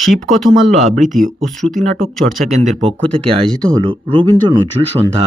শিবকথমাল্য আবৃত্তি ও শ্রুতি নাটক চর্চা কেন্দ্রের পক্ষ থেকে আয়োজিত হল রবীন্দ্র নজরুল সন্ধ্যা।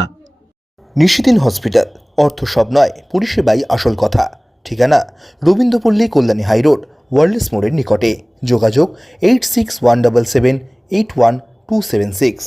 নিশিদিন হসপিটাল অর্থ সব নয় পরিষেবাই আসল কথা। ঠিকানা রবীন্দ্রপল্লী কল্যাণী হাইরোড ওয়ার্ল্ডস মোড়ের নিকটে। যোগাযোগ eight six one double seven eight one two seven six.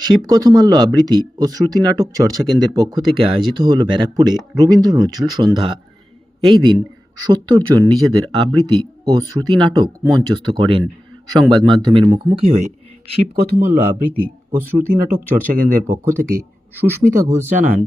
শিবকথমাল্য আবৃত্তি ও শ্রুতি নাটক চর্চা কেন্দ্রের পক্ষ থেকে আয়োজিত হল ব্যারাকপুরে রবীন্দ্র নজরুল সন্ধ্যা। এই দিন সত্তর জন নিজেদের আবৃত্তি ও শ্রুতি নাটক মঞ্চস্থ করেন। সংবাদ মাধ্যমের মুখোমুখি হয়ে শিবকথমাল্য আবৃত্তি ও শ্রুতি নাটক চর্চা কেন্দ্রের পক্ষ থেকে সুস্মিতা ঘোষ জানান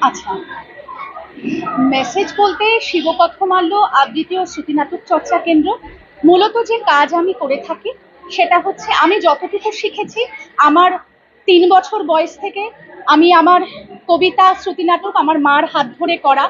আচ্ছা। মেসেজ বলতে শিবকথমাল্য আবৃত্তি ও শ্রুতি নাটক চর্চা কেন্দ্র মূলত যে কাজ আমি করে থাকি সেটা হচ্ছে আমি যতটুকু শিখেছি আমার তিন বছর বয়স থেকে আমি আমার কবিতা, শ্রুতি নাটক, আমার মার হাত ধরে করা,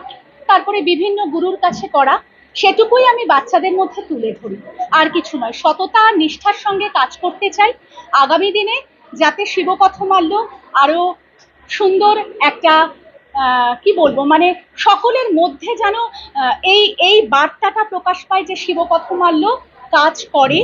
তারপরে বিভিন্ন গুরুর কাছে করা সেটুকুই আমি বাচ্চাদের মধ্যে তুলে ধরি। আর কিছু নয়, সততা নিষ্ঠার সঙ্গে কাজ করতে চাই। আগামী দিনে যাতে শিবকথমাল্য আরও সুন্দর একটা কি বলব মানে সকলের মধ্যে যেন এই এই বার্তাটা প্রকাশ পায় যে শিবকথমাল্য কাজ করে,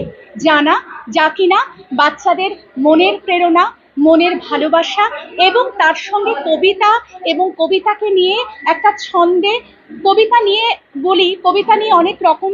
জানা, যা কিনা বাচ্চাদের মনের প্রেরণা মনের ভালোবাসা এবং তার সঙ্গে কবিতা এবং কবিতাকে নিয়ে একটা ছন্দে, কবিতা নিয়ে বলি, কবিতা নিয়ে অনেক রকম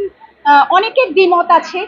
অনেকের দ্বিমত আছে।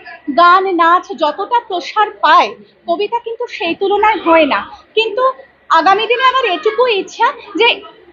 গান, নাচ যতটা প্রসার পায়, কবিতা কিন্তু সেই তুলনায় হয় না। কিন্তু আগামী দিনে আমার এটুকু ইচ্ছা যে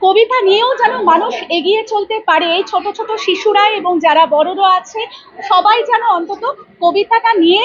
কবিতা নিয়েও যেন মানুষ এগিয়ে চলতে পারে, এই ছোট ছোট শিশুরা এবং যারা বড়রা আছে, সবাই যেন অন্তত কবিতাটা নিয়ে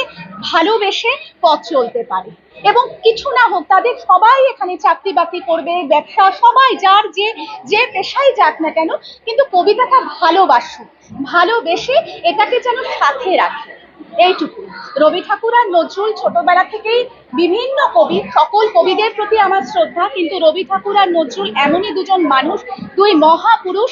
ভালোবেসে পথ চলতে পারে। এবং কিছু না হোক, তাদের সবাই এখানে চাকরি বাকরি করবে, ব্যবসা, সবাই যার যে যে পেশায় যাক না কেন, কিন্তু কবিতাটা ভালোবাসুক, ভালোবেসে এটাকে যেন সাথে রাখে। এইটুকু রবি ঠাকুর আর নজরুল ছোটবেলা থেকেই বিভিন্ন কবি, সকল কবিদের প্রতি আমার শ্রদ্ধা, কিন্তু রবি ঠাকুর আর নজরুল এমনই দুজন মানুষ, দুই মহাপুরুষ,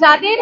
যাদের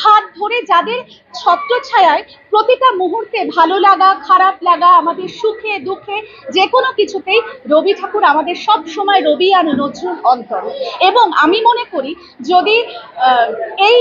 হাত ধরে যাদের ছত্রছায়ায় প্রতিটা মুহূর্তে ভালো লাগা, খারাপ লাগা, আমাদের সুখে, দুঃখে যে কোনো কিছুতেই রবি ঠাকুর আমাদের সব সময় রবি আর নজরুল অন্তর। এবং আমি মনে করি যদি এই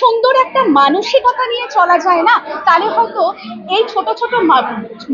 সুন্দর একটা মানসিকতা নিয়ে চলা যায় না, তাহলে হয়তো এই ছোট ছোট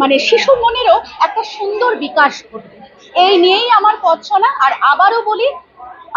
মানে শিশু মনেরও একটা সুন্দর বিকাশ ঘটবে। এই নিয়েই আমার পথ চলা। আর আবারও বলি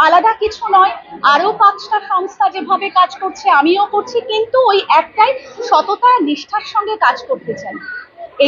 আলাদা কিছু নয় আরও পাঁচটা সংস্থা যেভাবে কাজ করছে, আমিও করছি, কিন্তু ওই একটাই সততা নিষ্ঠার সঙ্গে কাজ করতে চাই।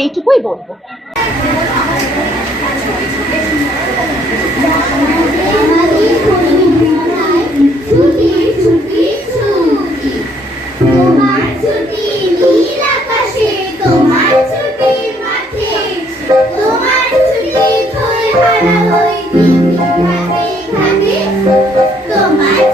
এইটুকুই বলব।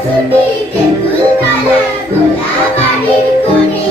ছুটি তেঁতুল তলা গোলা বাড়ির কোণে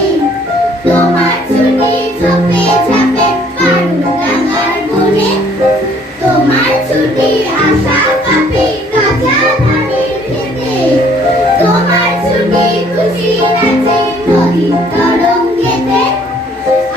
তোমার ছুটি ঝোপে ঝাপে কারু ডাঙার বনে তোমার ছুটি আশা কাপে কাঁচা ধানের খেতে তোমার ছুটি খুশি নাচে নদীর তরঙ্গেতে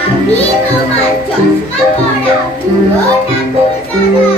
আমি তোমার চশমা পরা পুরো ঠাকুর দাদা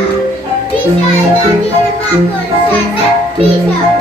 বিশাল গানের মাকড় সাদা বিশাল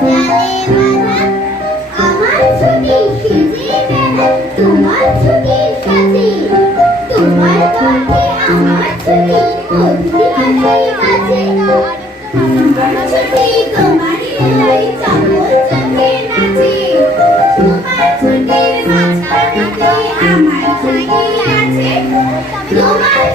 ছুটির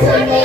ছুটি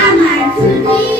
আমার ছুটি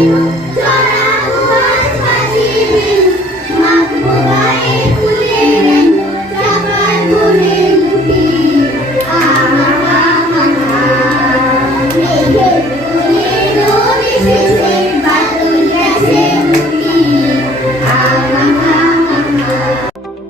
you.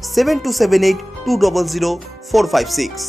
7278 200456.